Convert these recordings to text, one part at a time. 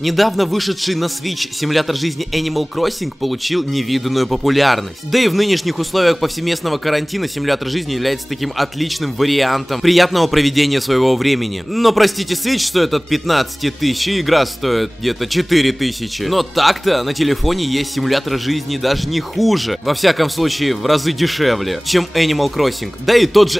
Недавно вышедший на Switch симулятор жизни Animal Crossing получил невиданную популярность. Да и в нынешних условиях повсеместного карантина симулятор жизни является таким отличным вариантом приятного проведения своего времени. Но простите, Switch стоит от 15 тысяч, и игра стоит где-то 4 тысячи. Но так-то на телефоне есть симулятор жизни даже не хуже. Во всяком случае, в разы дешевле, чем Animal Crossing. Да и тот же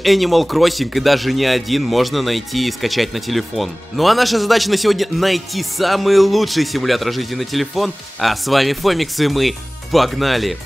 Animal Crossing, и даже не один, можно найти и скачать на телефон. Ну а наша задача на сегодня найти самый лучший симулятор жизни на телефон. А с вами Фомикс, и мы погнали!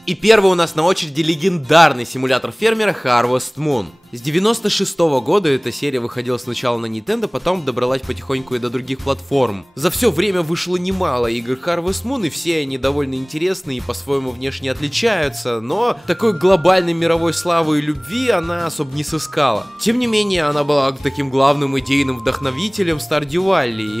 И первый у нас на очереди легендарный симулятор фермера Harvest Moon. С 96 -го года эта серия выходила сначала на Nintendo, потом добралась потихоньку и до других платформ. За все время вышло немало игр Harvest Moon, и все они довольно интересны и по-своему внешне отличаются, но такой глобальной мировой славы и любви она особо не сыскала. Тем не менее, она была таким главным идейным вдохновителем Stardew Valley,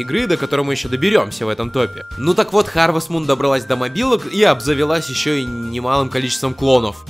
игры, до которой мы еще доберемся в этом топе. Ну так вот, Harvest Moon добралась до мобилок и обзавелась еще и немалым количеством клонов.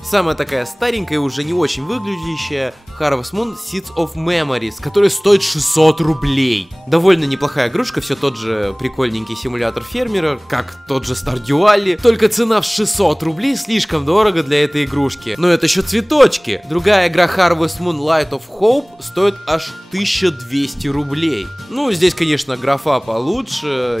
Самая такая старенькая, уже не очень выглядящая Harvest Moon Seeds of Memories, которая стоит 600 рублей. Довольно неплохая игрушка, все тот же прикольненький симулятор фермера, как тот же Stardew Valley, только цена в 600 рублей слишком дорого для этой игрушки. Но это еще цветочки. Другая игра Harvest Moon Light of Hope стоит аж 1200 рублей. Ну, здесь, конечно, графа получше,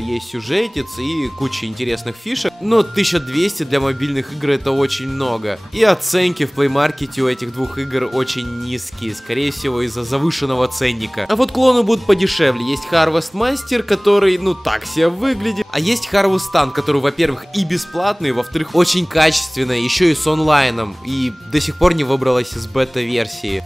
есть сюжетец и куча интересных фишек, но 1200 для мобильных игр это очень много. И оценки в Play Market у этих двух игр очень низкие, скорее всего из-за завышенного ценника. А вот клоны будут подешевле. Есть Harvest Master, который, ну, так себе выглядит. А есть Harvest Stand, который, во-первых, и бесплатный, во-вторых, очень качественный, еще и с онлайном. И до сих пор не выбралась из бета-версии.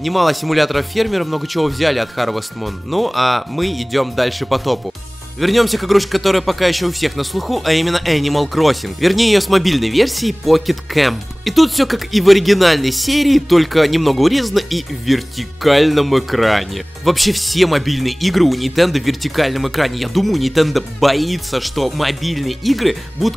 Немало симуляторов фермера, много чего взяли от Harvest Moon. Ну, а мы идем дальше по топу. Вернемся к игрушке, которая пока еще у всех на слуху, а именно Animal Crossing. Вернее, ее с мобильной версией Pocket Camp. И тут все как и в оригинальной серии, только немного урезано и в вертикальном экране. Вообще все мобильные игры у Nintendo в вертикальном экране. Я думаю, Nintendo боится, что мобильные игры будут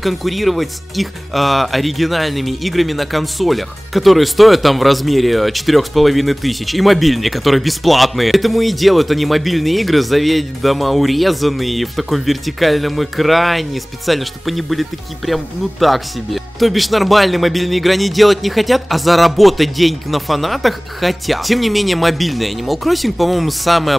конкурировать с их э, оригинальными играми на консолях, которые стоят там в размере четырех с половиной тысяч, и мобильные, которые бесплатные. Поэтому и делают они мобильные игры заведомо урезанные в таком вертикальном экране, специально, чтобы они были такие прям, ну так себе. То бишь нормальные мобильные игры они делать не хотят, а заработать деньги на фанатах хотят. Тем не менее, мобильный Animal Crossing, по-моему, самая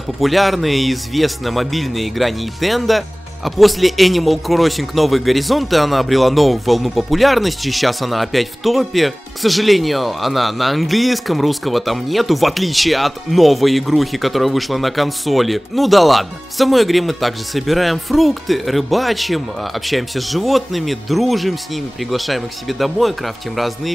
популярная и известная мобильная игра Nintendo. А после Animal Crossing Новые Горизонты она обрела новую волну популярности, сейчас она опять в топе. К сожалению, она на английском, русского там нету, в отличие от новой игрухи, которая вышла на консоли. Ну да ладно. В самой игре мы также собираем фрукты, рыбачим, а, общаемся с животными, дружим с ними, приглашаем их к себе домой, крафтим разные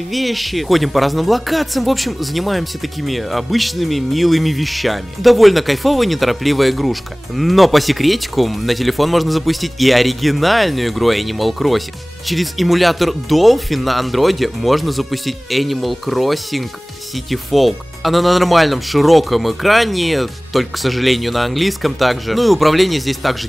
вещи, ходим по разным локациям, в общем, занимаемся такими обычными милыми вещами. Довольно кайфовая, неторопливая игрушка. Но по секретику, на телефон можно запустить и оригинальную игру Animal Crossing. Через эмулятор Dolphin на андроиде можно запустить Animal Crossing City Folk. Она на нормальном широком экране, только, к сожалению, на английском также. Ну и управление здесь также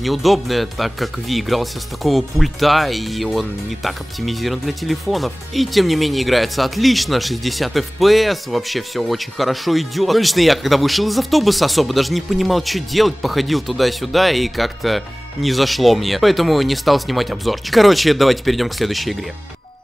неудобное, так как Ви игрался с такого пульта, и он не так оптимизирован для телефонов. И тем не менее играется отлично, 60 FPS, вообще все очень хорошо идет. Но лично я, когда вышел из автобуса, особо даже не понимал, что делать, походил туда-сюда и как-то не зашло мне, поэтому не стал снимать обзорчик. Короче, давайте перейдем к следующей игре.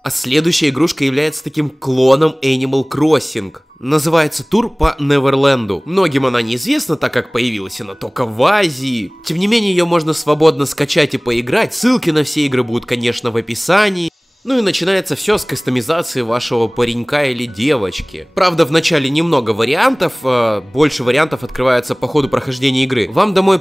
А следующая игрушка является таким клоном Animal Crossing. Называется тур по Неверленду. Многим она неизвестна, так как появилась она только в Азии. Тем не менее, ее можно свободно скачать и поиграть. Ссылки на все игры будут, конечно, в описании. Ну и начинается все с кастомизации вашего паренька или девочки. Правда, в начале немного вариантов, э, больше вариантов открывается по ходу прохождения игры. Вам домой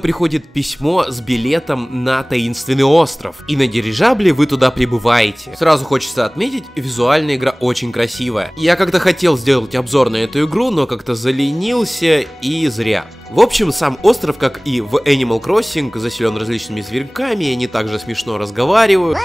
приходит письмо с билетом на таинственный остров, и на дирижабле вы туда прибываете. Сразу хочется отметить, визуальная игра очень красивая. Я как-то хотел сделать обзор на эту игру, но как-то заленился и зря. В общем, сам остров, как и в Animal Crossing, заселен различными зверьками, и они также смешно разговаривают.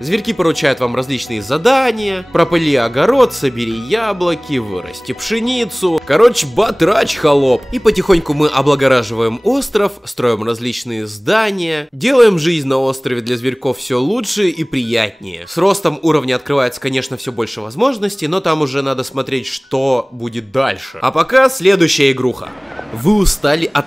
Зверьки поручают вам различные задания. Пропыли огород, собери яблоки, вырасти пшеницу. Короче, батрач холоп. И потихоньку мы облагораживаем остров, строим различные здания. Делаем жизнь на острове для зверьков все лучше и приятнее. С ростом уровня открывается, конечно, все больше возможностей, но там уже надо смотреть, что будет дальше. А пока следующая игруха. Вы устали от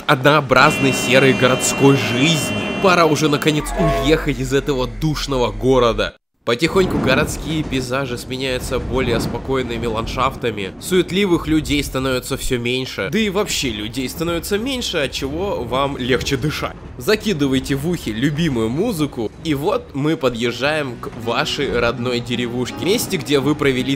однообразной серой городской жизни. Пора уже наконец уехать из этого душного города. Потихоньку городские пейзажи сменяются более спокойными ландшафтами, суетливых людей становится все меньше, да и вообще людей становится меньше, от чего вам легче дышать. Закидывайте в ухи любимую музыку, и вот мы подъезжаем к вашей родной деревушке, месте, где вы провели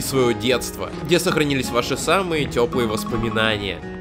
свое детство, где сохранились ваши самые теплые воспоминания.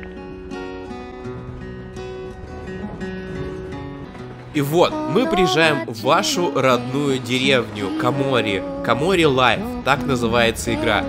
И вот, мы приезжаем в вашу родную деревню Камори. Камори Life, так называется игра.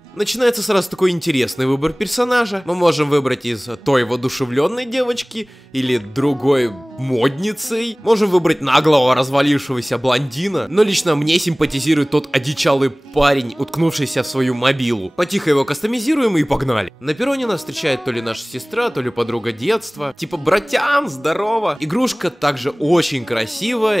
Начинается сразу такой интересный выбор персонажа. Мы можем выбрать из той воодушевленной девочки или другой модницей. Можем выбрать наглого развалившегося блондина. Но лично мне симпатизирует тот одичалый парень, уткнувшийся в свою мобилу. Потихо его кастомизируем и погнали. На перроне нас встречает то ли наша сестра, то ли подруга детства. Типа, братян, здорово. Игрушка также очень красивая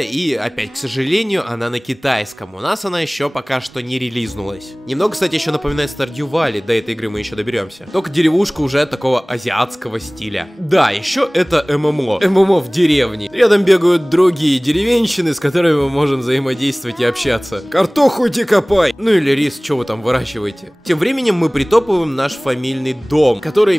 и, опять, к сожалению, она на китайском. У нас она еще пока что не релизнулась. Немного, кстати, еще напоминает Stardew Valley, до этой игры мы еще доберемся. Только деревушка уже такого азиатского стиля. Да, еще это ММО. ММО в деревне. Рядом бегают другие деревенщины, с которыми мы можем взаимодействовать и общаться. Картоху иди копай! Ну или рис, что вы там выращиваете? Тем временем мы притопываем наш фамильный дом, который,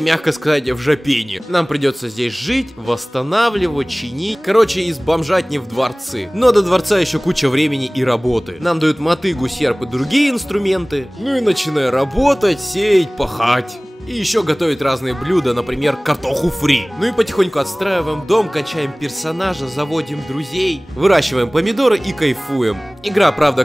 мягко сказать, в жопине. Нам придется здесь жить, восстанавливать, чинить. Короче, из бомжатни в дворцы. Но до дворца еще куча времени и работы. Нам дают мотыгу, серп и другие инструменты. Ну и начиная работать, сеять, пахать. И еще готовить разные блюда, например, картоху фри. Ну и потихоньку отстраиваем дом, качаем персонажа, заводим друзей, выращиваем помидоры и кайфуем. Игра, правда,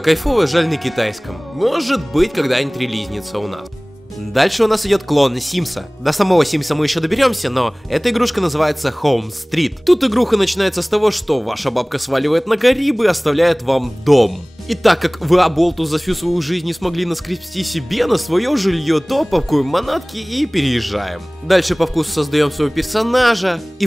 кайфовая, жаль на китайском. Может быть, когда-нибудь релизнится у нас. Дальше у нас идет клон Симса. До самого Симса мы еще доберемся, но эта игрушка называется Home Street. Тут игруха начинается с того, что ваша бабка сваливает на Карибы и оставляет вам дом. И так как вы Аболту за всю свою жизнь не смогли наскрести себе на свое жилье, то пакуем манатки и переезжаем. Дальше по вкусу создаем своего персонажа. И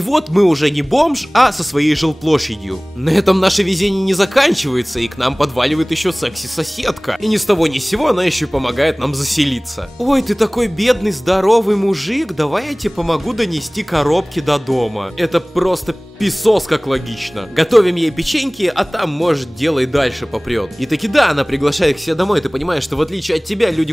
вот мы уже не бомж, а со своей жилплощадью. На этом наше везение не заканчивается, и к нам подваливает еще секси-соседка. И ни с того ни с сего она еще помогает нам заселиться. Ой, ты такой бедный, здоровый мужик, давай я тебе помогу донести коробки до дома. Это просто писос как логично. Готовим ей печеньки, а там, может, делай дальше попрет. И таки да, она приглашает к себе домой, ты понимаешь, что в отличие от тебя, люди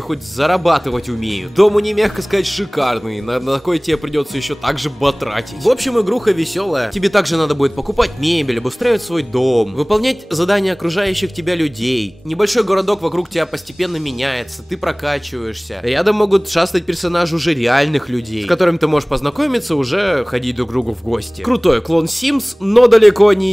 хоть зарабатывать умеют. Дом у нее, мягко сказать, шикарный, на, на такой тебе придется еще так же батратить. В общем, игруха веселая. Тебе также надо будет покупать мебель, обустраивать свой дом, выполнять задания окружающих тебя людей. Небольшой городок вокруг тебя постепенно меняется, ты прокачиваешься. Рядом могут шастать персонажи уже реальных людей, с которыми ты можешь познакомиться, уже ходить друг к другу в гости. Крутой клон Sims, но далеко не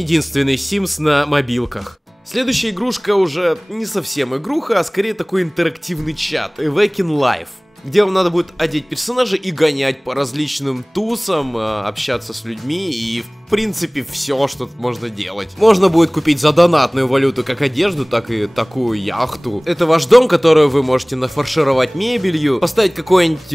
единственный Sims на мобилках. Следующая игрушка уже не совсем игруха, а скорее такой интерактивный чат. Awaken Life где вам надо будет одеть персонажа и гонять по различным тусам, э, общаться с людьми и в принципе все, что тут можно делать. Можно будет купить за донатную валюту как одежду, так и такую яхту. Это ваш дом, который вы можете нафаршировать мебелью, поставить какое-нибудь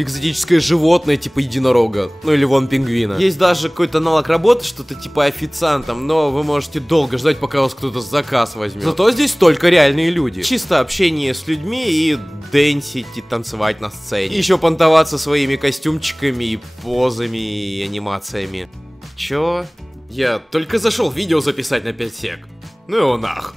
экзотическое животное типа единорога, ну или вон пингвина. Есть даже какой-то аналог работы, что-то типа официантом, но вы можете долго ждать, пока вас кто-то заказ возьмет. Зато здесь только реальные люди. Чисто общение с людьми и дэнсить и танцевать на сцене. И еще понтоваться своими костюмчиками и позами и анимациями. Чё? Я только зашел видео записать на 5 сек. Ну его нах.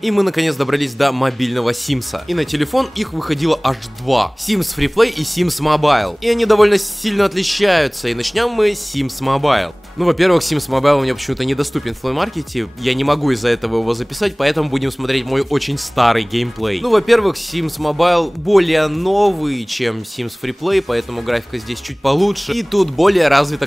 И мы наконец добрались до мобильного Симса. И на телефон их выходило аж два. Sims Freeplay и Sims Mobile. И они довольно сильно отличаются. И начнем мы с Sims Mobile. Ну, во-первых, Sims Mobile у меня почему-то недоступен в плеймаркете, я не могу из-за этого его записать, поэтому будем смотреть мой очень старый геймплей. Ну, во-первых, Sims Mobile более новый, чем Sims Freeplay, поэтому графика здесь чуть получше, и тут более развита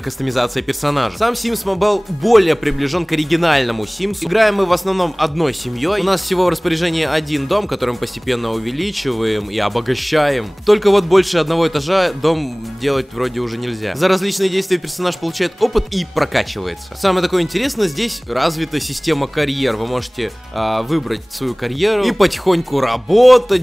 кастомизация персонажа. Сам Sims Mobile более приближен к оригинальному Sims. Играем мы в основном одной семьей. У нас всего в распоряжении один дом, который мы постепенно увеличиваем и обогащаем. Только вот больше одного этажа дом делать вроде уже нельзя. За различные действия персонаж получает опыт и прокачивается. Самое такое интересное, здесь развита система карьер. Вы можете а, выбрать свою карьеру и потихоньку работать,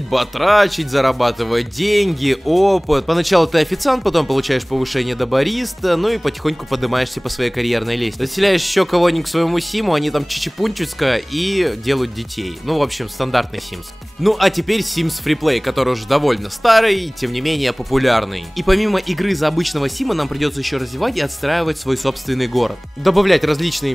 батрачить, зарабатывать деньги, опыт. Поначалу ты официант, потом получаешь повышение до бариста, ну и потихоньку поднимаешься по своей карьерной лестнице. Заселяешь еще кого-нибудь к своему симу, они там чичипунчуска и делают детей. Ну, в общем, стандартный Sims. Ну, а теперь Sims Freeplay, который уже довольно старый, тем не менее популярный. И помимо игры за обычного Сима, нам придется еще развивать и отстраивать свой собственный город. Добавлять различные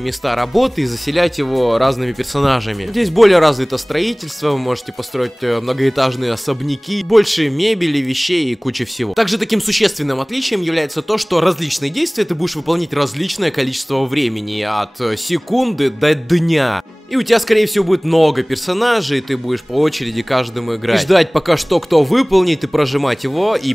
места работы и заселять его разными персонажами. Здесь более развито строительство, вы можете построить э, многоэтажные особняки, больше мебели, вещей и куча всего. Также таким существенным отличием является то, что различные действия ты будешь выполнять различное количество времени, от э, секунды до дня. И у тебя, скорее всего, будет много персонажей, ты будешь по очереди каждому играть. И ждать, пока что кто выполнит, и прожимать его, и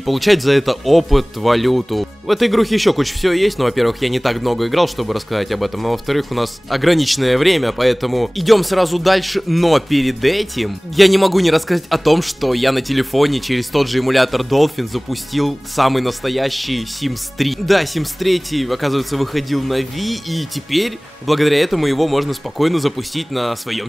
получать за это опыт, валюту. В этой игрухе еще куча всего есть, но, во-первых, я не так много играл, чтобы рассказать об этом, а во-вторых, у нас ограниченное время, поэтому идем сразу дальше, но перед этим я не могу не рассказать о том, что я на телефоне через тот же эмулятор Dolphin запустил самый настоящий Sims 3. Да, Sims 3, оказывается, выходил на Wii, и теперь, благодаря этому, его можно спокойно запустить на своем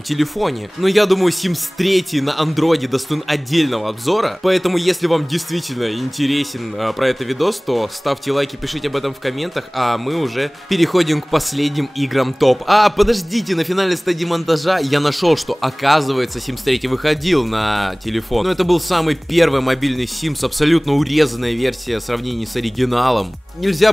телефоне. Но я думаю, Sims 3 на андроиде достоин отдельного обзора, поэтому если вам действительно интересен э, про это видос, то ставьте лайки, пишите об этом в комментах, а мы уже переходим к последним играм топ. А, подождите, на финальной стадии монтажа я нашел, что оказывается Sims 3 выходил на телефон. Но это был самый первый мобильный Sims, абсолютно урезанная версия в сравнении с оригиналом. Нельзя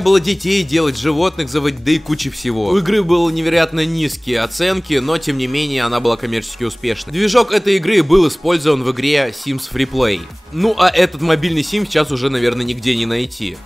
было детей делать, животных заводить, да и куча всего. У игры были невероятно низкие оценки, но тем не менее она была коммерчески успешной. Движок этой игры был использован в игре Sims Freeplay. Ну а этот мобильный Sims сейчас уже, наверное, нигде не найти.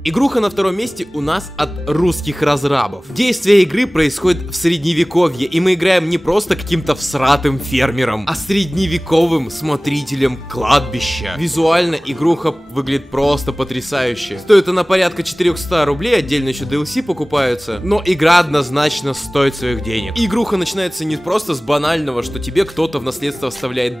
Игруха на втором месте у нас от русских разрабов. Действие игры происходит в средневековье, и мы играем не просто каким-то всратым фермером, а средневековым смотрителем кладбища. Визуально игруха выглядит просто потрясающе. Стоит она порядка 400 рублей, отдельно еще DLC покупаются, но игра однозначно стоит своих денег. игруха начинается не просто с банального, что тебе кто-то в наследство оставляет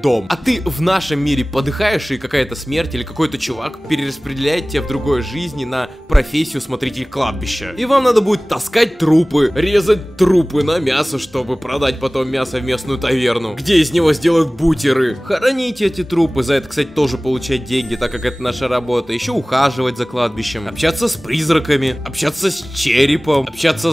дом, а ты в нашем мире подыхаешь, и какая-то смерть или какой-то чувак перераспределяет тебя в другой жизни на профессию смотритель кладбища. И вам надо будет таскать трупы, резать трупы на мясо, чтобы продать потом мясо в местную таверну, где из него сделают бутеры. Хоронить эти трупы, за это, кстати, тоже получать деньги, так как это наша работа. Еще ухаживать за кладбищем, общаться с призраками, общаться с черепом, общаться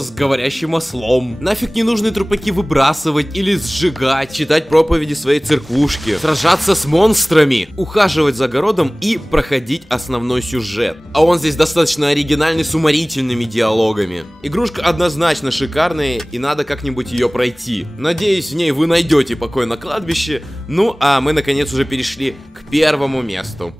с говорящим ослом. Нафиг ненужные трупаки выбрасывать или сжигать, читать проповеди своей церквушки, сражаться с монстрами, ухаживать за огородом и проходить основной сюжет. А он здесь достаточно достаточно оригинальный с уморительными диалогами. Игрушка однозначно шикарная и надо как-нибудь ее пройти. Надеюсь, в ней вы найдете покой на кладбище. Ну, а мы наконец уже перешли к первому месту.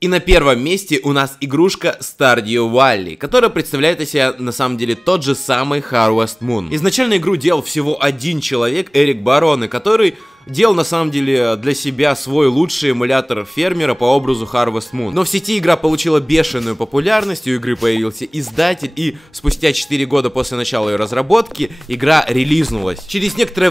И на первом месте у нас игрушка Stardew Valley, которая представляет из себя на самом деле тот же самый Harvest Moon. Изначально игру делал всего один человек, Эрик Бароны, который делал на самом деле для себя свой лучший эмулятор фермера по образу Harvest Moon. Но в сети игра получила бешеную популярность, у игры появился издатель, и спустя 4 года после начала ее разработки игра релизнулась. Через некоторое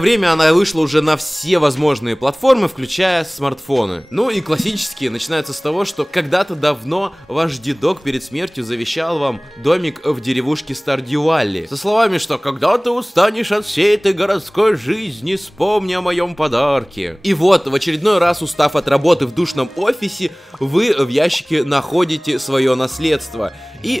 время она вышла уже на все возможные платформы, включая смартфоны. Ну и классические начинаются с того, что когда-то давно ваш дедок перед смертью завещал вам домик в деревушке Стардювалли. Со словами, что когда ты устанешь от всей этой городской жизни, вспомни о моем подарке подарки. И вот, в очередной раз устав от работы в душном офисе, вы в ящике находите свое наследство и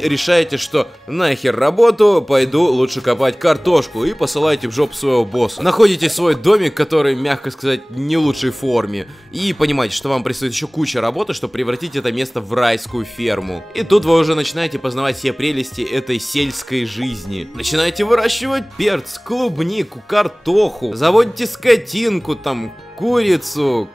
решаете, что нахер работу, пойду лучше копать картошку и посылаете в жопу своего босса. Находите свой домик, который, мягко сказать, не лучшей форме, и понимаете, что вам предстоит еще куча работы, чтобы превратить это место в райскую ферму. И тут вы уже начинаете познавать все прелести этой сельской жизни. Начинаете выращивать перц, клубнику, картоху, заводите скотинку, там, курицу,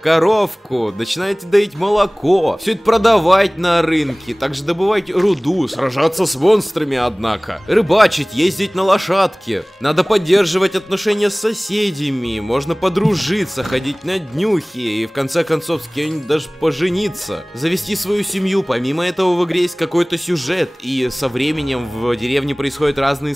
коровку, начинаете доить молоко, все это продавать на рынке, также добывать руду, сражаться с монстрами, однако, рыбачить, ездить на лошадке. Надо поддерживать отношения с соседями, можно подружиться, ходить на днюхи и в конце концов с кем-нибудь даже пожениться. Завести свою семью, помимо этого в игре есть какой-то сюжет, и со временем в деревне происходят разные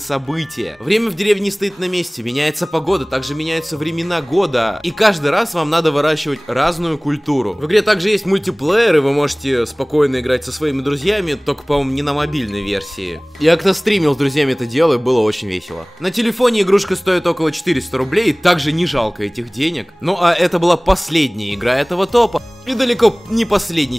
события. Время в деревне стоит на месте, меняется погода, также меняются времена года, и каждый раз вам надо выращивать разную культуру. В игре также есть мультиплеер, и вы можете спокойно играть со своими друзьями, только, по-моему, не на мобильной версии. Я как-то стримил с друзьями это дело, и было очень весело. На телефоне игрушка стоит около 400 рублей, также не жалко этих денег. Ну а это была последняя игра этого топа. И далеко не последний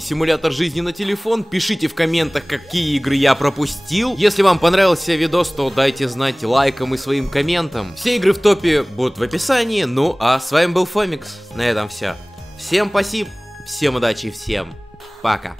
симулятор жизни на телефон. Пишите в комментах, какие игры я пропустил. Если вам понравился видос, то дайте знать лайком и своим комментом. Все игры в топе будут в описании. Ну а с вами был Фомикс. На этом все. Всем спасибо, всем удачи и всем пока.